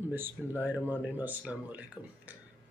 ਬਿਸਮਿਲ੍ਲਾਹਿਰਰਹਿਮਾਨਿਰਰਹੀਮ, ਅਸਲਾਮ ਵਾਲੇਕਮ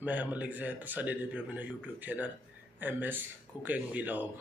ਮੈਂ ਮਲਿਕ ਜ਼ੈਦ ਸਾਡੇ ਦੇ ਪਿਓ ਮੇਰਾ YouTube channel MS cooking vlog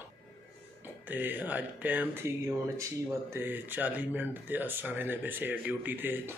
ਤੇ ਅੱਜ ਟਾਈਮ ਥੀ ਕਿ ਹੁਣ 6 ਵਤੇ 40 ਮਿੰਟ ਤੇ ਅਸਾਂ ਵੇਨੇ ਵੈਸੇ ਡਿਊਟੀ ਤੇ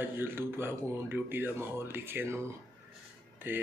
ਅੱਜ ਜਲਦੂ ਤੋਂ ਕੋਣ ਡਿਊਟੀ ਦਾ ਮਾਹੌਲ ਲਿਖੇ ਨੂੰ। ਤੇ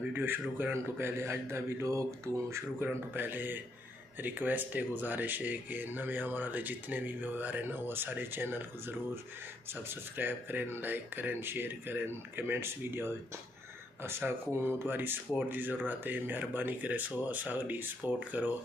ਵੀਡੀਓ ਸ਼ੁਰੂ ਕਰਨ ਤੋਂ ਪਹਿਲੇ ਅੱਜ ਦਾ ਵੀ ਵਲੌਗ ਤੂੰ ਸ਼ੁਰੂ ਕਰਨ ਤੋਂ ਪਹਿਲੇ रिक्वेस्ट है गुजारिश है कि नवे आने वाले जितने भी व्यवहार हैं ना, वो सारे चैनल को ज़रूर सब सब्सक्राइब करें लाइक करें शेयर करें कमेंट्स भी दियो असा को तुम्हारी सपोर्ट की ज़रूरत है, मेहरबानी करे, सो असाड़ी सपोर्ट करो।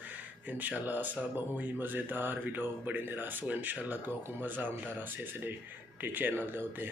इनशाला असा बहु ही मज़ेदार भी लोग बड़े निरासो इनशाला तो को मज़ा आमदा रसे सॼे चैनल दे उते।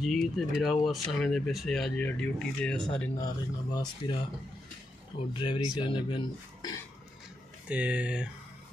जी तो बिराओ असा वेंदे पैसे अज ड्यूटी ते असां नाल नवास बिरा। वो ड्राइवरी करने पेन ते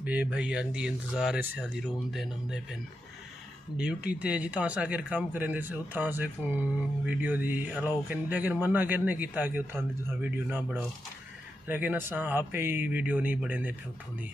बे भाई आंदी इंतज़ार है सियादी रूम दे नंदे पेन ड्यूटी ते जितना अस अगर काम करेंगे से उतना से वीडियो दी अलाउ कर लेकिन मना करने की ताकि उतना दी तुसा वीडियो ना बढ़ाओ। लेकिन अस आपे ही वीडियो नहीं बढ़ेंगे पे उठों दी।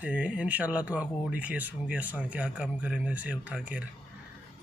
ते इनशाला तो आपको दिखे सूँगे अस क्या काम करेंगे से उतना कर।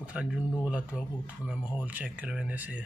उतना जुन्नू वाला तो आपको उतना माहौल चेक करवाने से।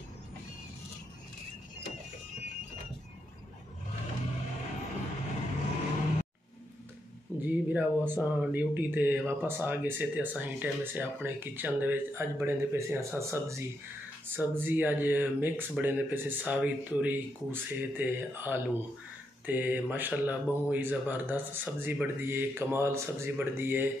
ਜੀ, ਵੀਰਾ, ਉਹ ਅਸਾਂ ਡਿਊਟੀ ਤੇ ਵਾਪਸ ਆ ਗਏ ਸੀ ਤੇ ਅਸਾਂ ਹੀ ਟਾਈਮ ਸੇ ਆਪਣੇ ਕਿਚਨ ਦੇ ਵਿੱਚ, ਅੱਜ ਬੜੇ ਦੇ ਪੈਸੇ ਅਸਾਂ ਸਬਜ਼ੀ। ਸਬਜ਼ੀ ਅੱਜ ਮਿਕਸ ਬੜੇ ਦੇ ਪੈਸੇ ਸਾਵੀ, ਤੁਰੀ, ਕੂਸੇ ਤੇ ਆਲੂ। ਤੇ ਮਾਸ਼ਾਅੱਲਾ ਬਹੁਤ ਹੀ ਜ਼ਬਰਦਸਤ ਸਬਜ਼ੀ ਬਣਦੀ ਏ, ਕਮਾਲ ਸਬਜ਼ੀ ਬਣਦੀ ਏ।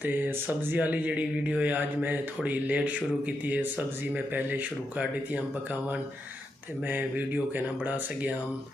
ਤੇ ਸਬਜ਼ੀ ਵਾਲੀ ਜਿਹੜੀ ਵੀਡੀਓ ਹੈ ਅੱਜ ਮੈਂ ਥੋੜੀ ਲੇਟ ਸ਼ੁਰੂ ਕੀਤੀ ਹੈ ਸਬਜ਼ੀ ਮੈਂ ਪਹਿਲੇ ਸ਼ੁਰੂ ਕਰ ਦਿੱਤੀ ਹਮ ਪਕਾਵਣ ਤੇ ਮੈਂ ਵੀਡੀਓ ਕਹਿਣਾ ਬੜਾ ਸਕਿਆ ਹਮ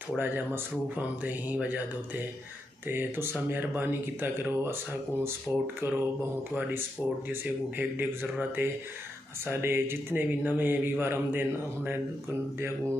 थोड़ा जहा मसरूफ हम तो ही वजह दोते ते तुसा मेहरबानी किता करो सपोर्ट करो, बहुत थोड़ी सपोर्ट जिसे को ढेक ढेक ज़रूरत है। साढ़े जितने भी नवे वीवर आमदे को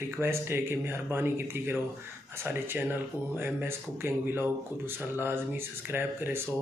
रिक्वेस्ट है कि मेहरबानी की करो साढ़े चैनल को एम एस कुकिंग व्लॉग को तुसा लाजमी सब्सक्राइब करे सो।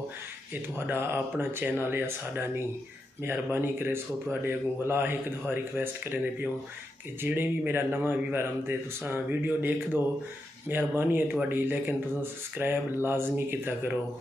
ये थोड़ा अपना चैनल है साढ़ा नहीं। मेहरबानी करे सो थोड़े अगों वला एक दफ़ा रिक्वेस्ट करने पियो ਕਿ ਜਿਹੜੇ ਵੀ ਮੇਰਾ ਨਵਾਂ ਵੀਵਰ ਆਉਂਦੇ, ਤੁਸੀਂ ਵੀਡੀਓ ਦੇਖ ਦੋ, ਮਿਹਰਬਾਨੀ ਹੈ ਤੁਹਾਡੀ, ਲੇਕਿਨ ਤੁਸੀਂ ਸਬਸਕ੍ਰਾਈਬ ਲਾਜ਼ਮੀ ਕੀਤਾ ਕਰੋ।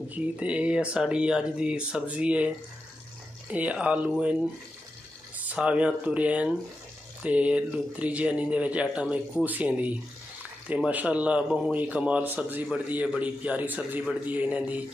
ਜੀ, ਤੇ ਇਹ ਹੈ ਸਾਡੀ ਅੱਜ ਦੀ ਸਬਜ਼ੀ ਹੈ। ਇਹ ਆਲੂ ਹਨ, ਸਾਵਿਆਂ ਤੁਰੀਆਂ ਤੇ ਤੀਜੇ ਨੀ ਦੇ ਵਿੱਚ ਆਟਾ ਮੈਂ ਕੂਸੀਆਂ ਦੀ। ਤੇ ਮਾਸ਼ਾਅੱਲਾ, ਬਹੁ ਹੀ ਕਮਾਲ ਸਬਜ਼ੀ ਬਣਦੀ ਹੈ, ਬੜੀ ਪਿਆਰੀ ਸਬਜ਼ੀ ਬਣਦੀ ਹੈ ਇਹਨਾਂ ਦੀ।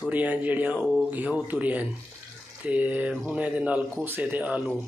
ਤੁਰੀਆਂ ਜਿਹੜੀਆਂ, ਉਹ ਘਿਓ ਤੁਰੀਆਂ ਤੇ ਹੁਣ ਇਹਦੇ ਨਾਲ ਕੋਸੇ ਤੇ ਆਲੂ।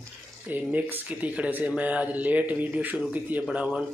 मिक्स की खड़े से। मैं आज लेट वीडियो शुरू की है बनावन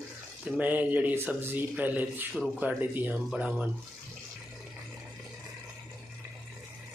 तो मैं जड़ी सब्ज़ी पहले शुरू कर दी थी हम बनावन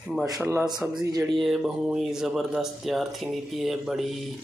माशाल्लाह, सब्ज़ी जड़ी है, बहु ही ज़बरदस्त तैयार थी पी है। बड़ी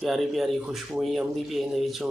प्यारी प्यारी खुशबू ही आमदी पी है तो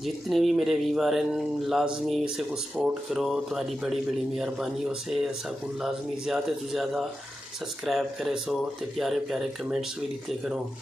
जितने भी मेरे वीवर हैं, लाजमी इसे को सपोर्ट करो। तो बड़ी बड़ी मेहरबानी। उसे को लाजमी ज़्यादा तो ज़्यादा ਸਬਸਕ੍ਰਾਈਬ ਕਰੇ ਸੋ ਤੇ ਪਿਆਰੇ ਪਿਆਰੇ ਕਮੈਂਟਸ ਵੀ ਦਿੱਤੇ ਕਰੋ।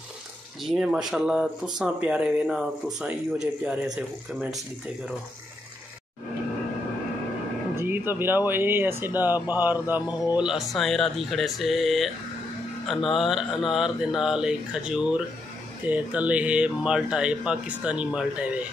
ਜਿਵੇਂ ਮਾਸ਼ਾਅੱਲਾ ਤੁਸੀਂ ਪਿਆਰੇ ਵੇ ਨਾ ਤੁਸੀਂ ਇਹੋ ਜੇ ਪਿਆਰੇ ਸੇ ਕਮੈਂਟਸ ਦਿੱਤੇ ਕਰੋ। ਜੀ ਤਾਂ ਵੀਰਾਓ, ਇਹ ਐਸੇ ਦਾ ਬਾਹਰ ਦਾ ਮਾਹੌਲ, ਅਸਾਂ ਇਰਾਦੀ ਖੜੇ ਸੇ। ਅਨਾਰ ਅਨਾਰ ਦੇ ਨਾਲ ਇੱਕ ਖਜੂਰ ਤੇ ਤਲੇ ਹੈ ਮਾਲਟਾ, ਇਹ ਪਾਕਿਸਤਾਨੀ ਮਾਲਟਾ ਵੇ।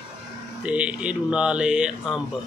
ਤੇ ਇਹਨੂੰ ਨਾਲ ਹੈ ਅੰਬ।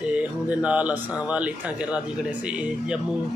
ਤੇ ਹੁੰਦੇ ਨਾਲ ਅਸਾਂ ਵਾਲ ਇਥਾਂ ਕੇ ਰਾਦੀ ਖੜੇ ਸੇ, ਇਹ ਜੰਮੂ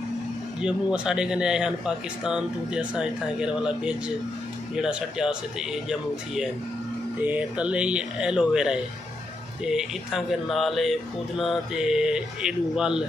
खड़े से जम्मू जम्मू साढ़े कन्नै आए हैं पाकिस्तान तो ते असां इत्थां गेर वाला बिज जेह्ड़ा सट्टेआ ते एह् जम्मू थी हैन ते तले ही एलोवेरा है ते इत्थां गै नाल पुदना ते एडू वल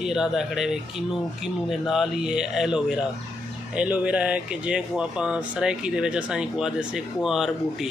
एह् राधा खड़े वे किन्नू किन्नू दे नाल ही एलोवेरा एलोवेरा है कि जे को आप सरैकी दे विच असां को आदे से कुआर बूटी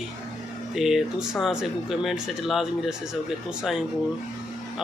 ते तुसां असें को कमेंट्स च लाजमी दस्सी सको कि तुसां को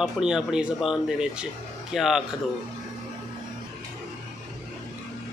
अपनी अपनी जबान दे विच क्या आख दो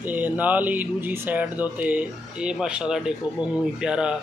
ਤੇ ਨਾਲ ਹੀ ਦੂਜੀ ਸਾਈਡ ਦੇ ਉੱਤੇ ਇਹ ਮਾਸ਼ਾਅੱਲਾ ਦੇਖੋ ਬਹੁਤ ਹੀ ਪਿਆਰਾ,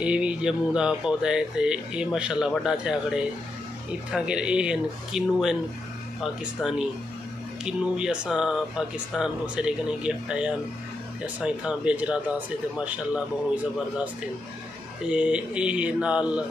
ਇਹ ਵੀ ਜੰਮੂ ਦਾ ਪੌਦਾ ਹੈ ਤੇ ਇਹ ਮਾਸ਼ਾਅੱਲਾ ਵੱਡਾ ਥਿਆ ਖੜੇ ਇੱਥਾਂ ਕਿ ਇਹ ਹਨ ਕਿੰਨੂ ਹਨ ਪਾਕਿਸਤਾਨੀ। ਕਿੰਨੂ ਵੀ ਅਸਾਂ ਪਾਕਿਸਤਾਨ ਤੋਂ ਸਿਰੇ ਕਨੇ ਗਿਫਟ ਆਇਆ ਤੇ ਅਸਾਂ ਇਥਾਂ ਬੇਜਰਾ ਦਾ ਸੇ ਤੇ ਮਾਸ਼ਾਅੱਲਾ ਬਹੁਤ ਹੀ ਜ਼ਬਰਦਸਤ ਹਨ। ਤੇ ਇਹ ਨਾਲ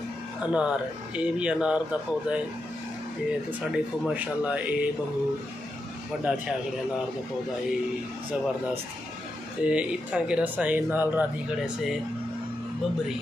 ਅਨਾਰ, ਇਹ ਵੀ ਅਨਾਰ ਦਾ ਪੌਦਾ ਹੈ ਤੇ ਤੁਸੀਂ ਦੇਖੋ ਮਾਸ਼ਾਅੱਲਾ ਇਹ ਬਹੁਤ ਵੱਡਾ ਥਿਆ ਖੜਿਆ ਨਾਰ ਦਾ ਪੌਦਾ ਇਹ ਜ਼ਬਰਦਸਤ ਤੇ ਇੱਥਾਂ ਕੇ ਰਸਾਂ ਇਹ ਨਾਲ ਰਾਦੀ ਖੜੇ ਸੇ ਬੱਬਰੀ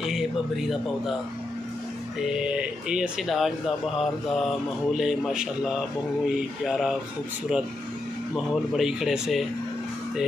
ਇਹ ਬੱਬਰੀ ਦਾ ਪੌਦਾ ਤੇ ਇਹ ਅਸੀਂ ਦਾ ਅੱਜ ਦਾ ਬਹਾਰ ਦਾ ਮਾਹੌਲ ਹੈ ਮਾਸ਼ਾਅੱਲਾ ਬਹੁਤ ਹੀ ਪਿਆਰਾ ਖੂਬਸੂਰਤ ਮਾਹੌਲ ਬੜੇ ਖੜੇ ਸੇ ਤੇ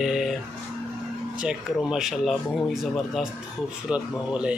ਚੈੱਕ ਕਰੋ ਮਾਸ਼ਾਅੱਲਾ ਬਹੁਤ ਹੀ ਜ਼ਬਰਦਸਤ ਖੂਬਸੂਰਤ ਮਾਹੌਲ ਹੈ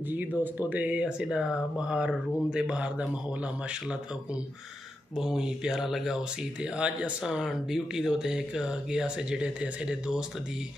ਜੀ ਦੋਸਤੋ, ਤੇ ਅਸੀਂ ਦਾ ਬਾਹਰ ਰੂਮ ਦੇ ਬਾਹਰ ਦਾ ਮਾਹੌਲ ਆ, ਮਾਸ਼ਾਅੱਲਾ ਤੁਹਾਨੂੰ ਬਹੁਤ ਹੀ ਪਿਆਰਾ ਲੱਗਾ ਉਹ ਸੀ। ਤੇ ਅੱਜ ਅਸਾਂ ਡਿਊਟੀ ਦੇ ਉਤੇ ਇੱਕ ਗਿਆ ਸੇ, ਜਿਹੜੇ ਤੇ ਸਾਡੇ ਦੋਸਤ ਦੀ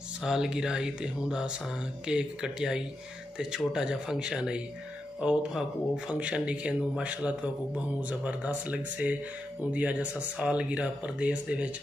ਸਾਲਗਿਰਾਹੀ ਤੇ ਹੁੰਦਾ ਅਸਾਂ ਕੇਕ ਕਟਿਆਈ ਤੇ ਛੋਟਾ ਜਿਹਾ ਫੰਕਸ਼ਨ ਆਈ। ਉਹ ਤੁਹਾਨੂੰ ਉਹ ਫੰਕਸ਼ਨ ਲਿਖੇ ਨੂੰ ਮਾਸ਼ਾਅੱਲਾ ਤੁਹਾਨੂੰ ਬਹੁਤ ਜ਼ਬਰਦਸਤ ਲੱਗ ਲੱਗਸੇ ਉਹਦੀ ਅੱਜ ਅਸਾਂ ਸਾਲਗਿਰਾ ਪ੍ਰਦੇਸ਼ ਦੇ ਵਿੱਚ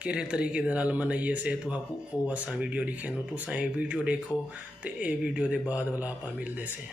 ਕਿਹੜੇ ਤਰੀਕੇ ਦੇ ਨਾਲ ਮਨਾਈਏ ਸੇ ਤੁਹਾਕੂ ਉਹ ਅਸਾਂ ਵੀਡੀਓ ਦਿਖੇ ਨੂੰ ਤੁਸੀਂ ਇਹ ਵੀਡੀਓ ਦੇਖੋ ਤੇ ਇਹ ਵੀਡੀਓ ਦੇ ਬਾਅਦ ਵਾਲਾ ਆਪਾਂ ਮਿਲਦੇ ਸੇ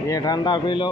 ये ठंडा पी लो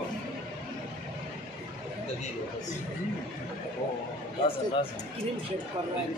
कर रहा है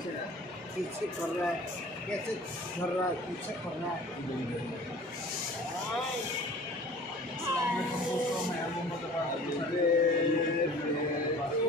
पीछे कर रहा है कैसे कर रहा है पीछे कर रहा है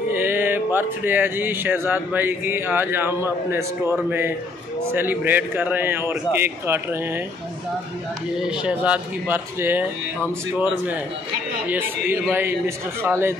ये बर्थडे है जी शहजाद भाई की। आज हम अपने स्टोर में सेलिब्रेट कर रहे हैं और केक काट रहे हैं। ये शहजाद की बर्थडे है, हम स्टोर में ये सफीर भाई, मिस्टर खालिद,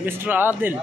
मिस्टर आदिल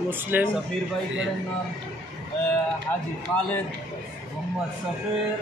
मुस्लिम। भाई हाजी खालिद, मोहम्मद सफीर।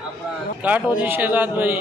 काटो जी शहजाद भाई।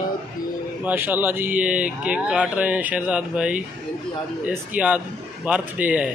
माशाल्लाह जी ये केक काट रहे हैं शहजाद भाई। इसकी आज बर्थडे है।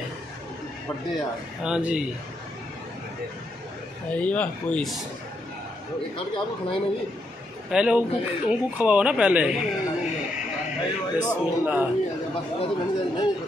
बर्थडे हाँ जी। कोई आपको खिलाए ना जी? पहले उनको उनको खवाओ ना पहले।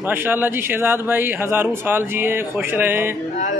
माशाल्लाह जी शहजाद भाई हज़ारों साल जिए खुश रहें।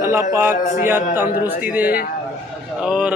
अल्लाह पाक सियात तंदुरुस्ती दे। और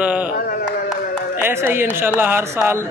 ऐसे ही इंशाल्लाह हर साल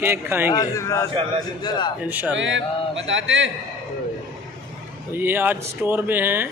केक खाएँगे। इंशाल्लाह। बताते। तो ये आज स्टोर में हैं।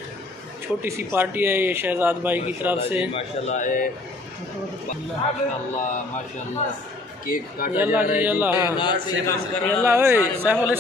छोटी सी पार्टी है ये शहजाद भाई की तरफ़ से। है सैफुल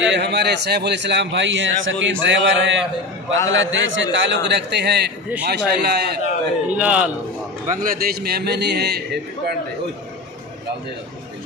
ये हमारे सैफुल इस्लाम भाई हैं सकीन ड्राइवर हैं बांग्लादेश से ताल्लुक रखते हैं माशाल्लाह। हिलाल बांग्लादेश में एम एन ए है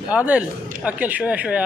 आदिल अकिल शोया शोया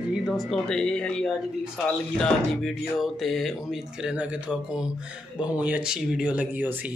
ਜੀ ਦੋਸਤੋ ਤੇ ਇਹ ਹੈ ਜੀ ਅੱਜ ਦੀ ਸਾਲਗਿਰਾ ਦੀ ਵੀਡੀਓ ਤੇ ਉਮੀਦ ਕਰੇਂਦਾ ਕਿ ਤੁਹਾਨੂੰ ਬਹੁਤ ਹੀ ਅੱਛੀ ਵੀਡੀਓ ਲੱਗੀ ਹੋਸੀ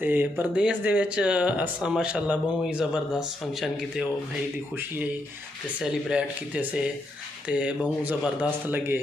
ਤੇ ਪਰਦੇਸ ਦੇ ਵਿੱਚ ਅਸਾਂ ਮਾਸ਼ਾਅੱਲਾ ਬਹੁਤ ਹੀ ਜ਼ਬਰਦਸਤ ਫੰਕਸ਼ਨ ਕੀਤੇ, ਉਹ ਭਾਈ ਦੀ ਖੁਸ਼ੀ ਹੈ ਤੇ ਸੈਲੀਬ੍ਰੇਟ ਕੀਤੇ ਸੇ ਤੇ ਬਹੁਤ ਜ਼ਬਰਦਸਤ ਲੱਗੇ।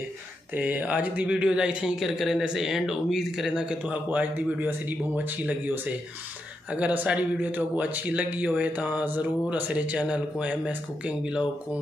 ਤੇ ਅੱਜ ਦੀ ਵੀਡੀਓ ਦਾ ਇਥੇ ਹੀ ਕਰ ਕਰੇਂਦੇ ਸੇ ਐਂਡ ਉਮੀਦ ਕਰੇਂਦਾ ਕਿ ਤੁਹਾਨੂੰ ਅੱਜ ਦੀ ਵੀਡੀਓ ਅਸਰੀ ਬਹੁਤ ਅੱਛੀ ਲੱਗੀ ਹੋਸੇ अगर असाड़ी वीडियो तो को अच्छी लगी हो तो ज़रूर असरे चैनल को एम एस कुकिंग ब्लॉग को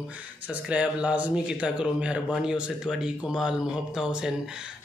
सब्सक्राइब लाजमी किता करो। मेहरबानी से थोड़ी कमाल मुहब्बतों से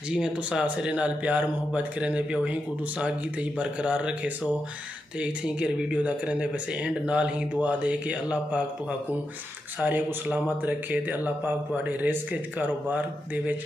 जिमें तुस असरे प्यार मुहब्बत करेंदे पे वहीं को तुसा अगी ही बरकरार रखे सो। तो इतनी गिर वीडियो का करेंदे वैसे एंड नाल ही दुआ दे कि अल्लाह पाक तो को सारे को सलामत रखे तो अल्लाह पाक थोड़े रिस्क कारोबार के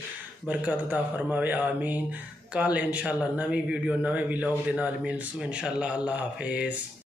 बरकत फरमावे। आमीन। कल इनशाला नवी वीडियो नवे व्लॉग के नाल मिलसू। इनशाला अल्लाह हाफिज़।